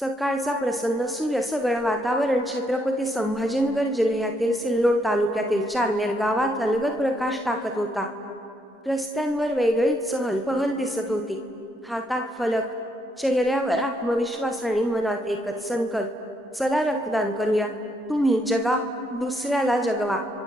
सकाळचा प्रसन्न सूर्य सगळं वातावरण छत्रपती संभाजीनगर जिल्ह्यातील सिल्लोड तालुक्यातील चारनेर गावात अलगद प्रकाश टाकत होता. रस्त्यांवर वेगळीच चहल पहल दिसत होती. हातात फलक चेहऱ्यावर आत्मविश्वास आणि मनात एकच संकल्प चला रक्तदान करूया. तुम्ही जगा दुसऱ्याला जगवा.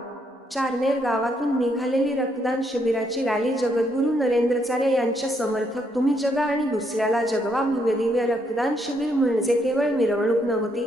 चारनेर गावातून निघालेली रक्तदान शिबिराची रॅली जगद्गुरू नरेंद्रचार्य यांच्या समर्थक तुम्ही जगा आणि दुसऱ्याला जगवा भव्यदिव्य रक्तदान शिबिर म्हणजे केवळ मिरवणूक नव्हती.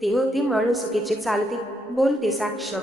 ती होती माणुसकीची चालती. बोलती साक्ष.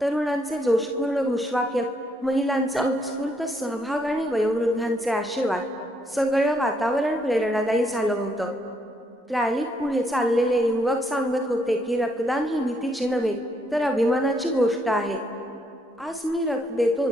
तरुणांचे जोशपूर्ण घोषवाक्य महिलांचा उत्स्फूर्त सहभाग आणि वयोवृद्धांचे आशीर्वाद सगळं वातावरण प्रेरणादायी झालं होतं. रॅलीत पुढे चाललेले युवक सांगत होते की रक्तदान ही भीतीची नव्हे तर अभिमानाची गोष्ट आहे. आज मी रक्त देतो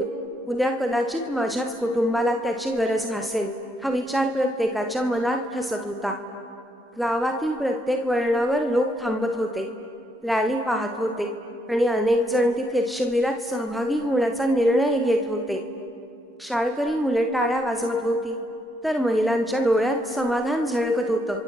उद्या कदाचित माझ्याच कुटुंबाला त्याची गरज भासेल हा विचार प्रत्येकाच्या मनात ठसत होता. गावातील प्रत्येक वळणावर लोक थांबत होते. रॅली पाहत होते आणि अनेक जण तिथे शिबिरात सहभागी होण्याचा निर्णय घेत होते. शाळकरी मुले टाळ्या वाजवत होती तर महिलांच्या डोळ्यात समाधान झळकत होतं.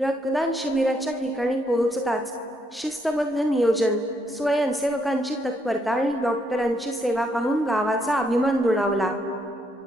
रक्तदान शिबिराच्या ठिकाणी पोहोचताच शिस्तबद्ध नियोजन. स्वयंसेवकांची तत्परता आणि डॉक्टरांची सेवा पाहून गावाचा अभिमान दुणावला.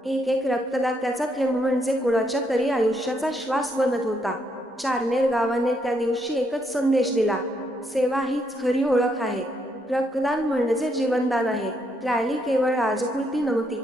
एक एक रक्तदात्याचा थेंब म्हणजे कुणाच्या तरी आयुष्याचा श्वास बनत होता. चारनेर गावाने त्या दिवशी एकच संदेश दिला. सेवा हीच खरी ओळख आहे. रक्तदान म्हणजे जीवनदान आहे. रॅली केवळ राजकृती नव्हती.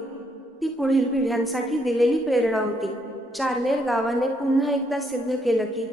ती पुढील पिढ्यांसाठी दिलेली प्रेरणा होती. चारनेर गावाने पुन्हा एकदा सिद्ध केलं की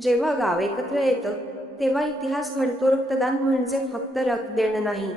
जेव्हा गाव एकत्र येतं तेव्हा इतिहास घडतो रक्तदान म्हणजे फक्त रक्त देणं नाही.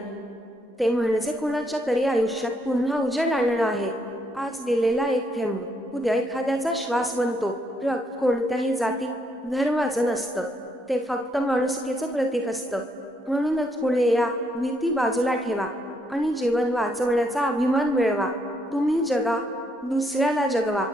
ते म्हणजे कुणाच्या तरी आयुष्यात पुन्हा उजेड आणणं आहे. आज दिलेला एक थेंब उद्या एखाद्याचा श्वास बनतो. रक्त कोणत्याही जाती धर्माचं नसतं. ते फक्त माणुसकीचं प्रतीक असतं. म्हणूनच पुढे या भीती बाजूला ठेवा आणि जीवन वाचवण्याचा अभिमान मिळवा. तुम्ही जगा दुसऱ्याला जगवा.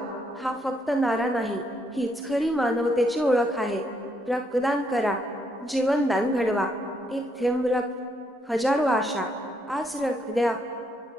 हा फक्त नारा नाही हीच खरी मानवतेची ओळख आहे. रक्तदान करा. जीवनदान घडवा. एक थेंब रक्त हजारो आशा. आज रख द्या.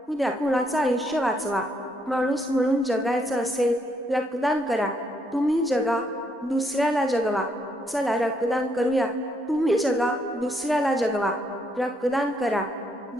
उद्या कुणाचं आयुष्य वाचवा. माणूस म्हणून जगायचं असेल रक्तदान करा. तुम्ही जगा दुसऱ्याला जगवा. चला रक्तदान करूया. तुम्ही जगा दुसऱ्याला जगवा. रक्तदान करा.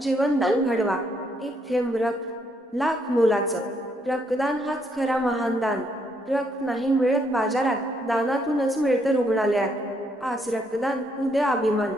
जीवनदान घडवा. एक थेंब रक्त लाख मोलाचं. रक्तदान हाच खरा महान दान. रक्त नाही मिळत बाजारात. दानातूनच मिळतं रुग्णालयात. आज रक्तदान उद्या अभिमान.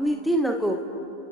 भीती नको.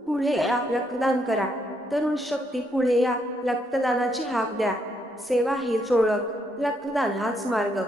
पुढे या रक्तदान करा. तरुण शक्ती पुढे या. रक्तदानाची हाक द्या. सेवा हीच ओळख रक्तदान हाच मार्ग.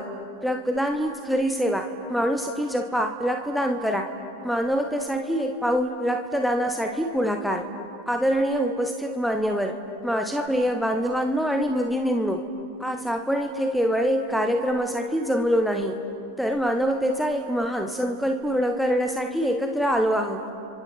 रक्तदान हीच खरी सेवा. माणुसकी जपा रक्तदान करा. मानवतेसाठी एक पाऊल रक्तदानासाठी पुढाकार. आदरणीय उपस्थित मान्यवर माझ्या प्रिय बांधवांनो आणि भगिनींनो आज आपण इथे केवळ एक कार्यक्रमासाठी जमलो नाही. तर मानवतेचा एक महान संकल्प पूर्ण करण्यासाठी एकत्र आलो आहोत.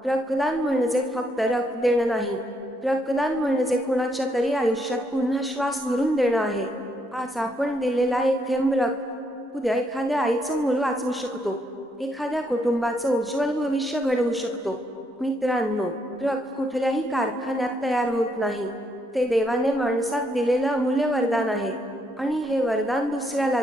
रक्तदान म्हणजे फक्त रक्त देणं नाही. रक्तदान म्हणजे कुणाच्या तरी आयुष्यात पुन्हा श्वास भरून देणं आहे. आज आपण दिलेला एक थेंब रक्त. उद्या एखाद्या आईचं मूल वाचवू शकतो. एखाद्या कुटुंबाचं उज्ज्वल भविष्य घडवू शकतो. मित्रांनो रक्त कुठल्याही कारखान्यात तयार होत नाही. ते देवाने माणसात दिलेलं अमूल्य वरदान आहे. आणि हे वरदान दुसऱ्याला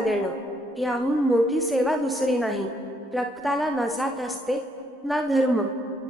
देणं. याहून मोठी सेवा दुसरी नाही. रक्ताला न जात असते ना धर्म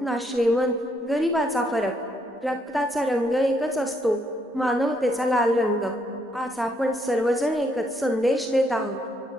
ना श्रीमंत गरिबाचा फरक. रक्ताचा रंग एकच असतो मानवतेचा लाल रंग. आज आपण सर्वजण एकच संदेश देत आहोत.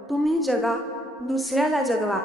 तुम्ही जगा दुसऱ्याला जगवा.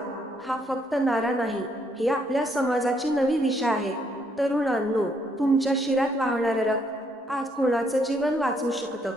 हा फक्त नारा नाही ही आपल्या समाजाची नवी दिशा आहे. तरुणांनो तुमच्या शिरात वाहणारं रक्त आज कोणाचं जीवन वाचवू शकतं?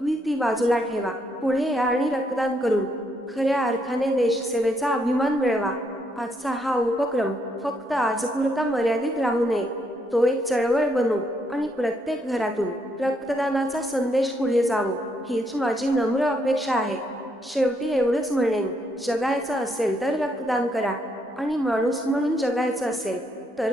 भीती बाजूला ठेवा. पुढे या आणि रक्तदान करून. खऱ्या अर्थाने देशसेवेचा अभिमान मिळवा. आजचा हा उपक्रम फक्त आजपुरता मर्यादित राहू नये. तो एक चळवळ बनू आणि प्रत्येक घरातून रक्तदानाचा संदेश पुढे जावो हीच माझी नम्र अपेक्षा आहे. शेवटी एवढंच म्हणेन जगायचं असेल तर रक्तदान करा आणि माणूस म्हणून जगायचं असेल तर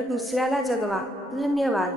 दुसऱ्याला जगवा. धन्यवाद.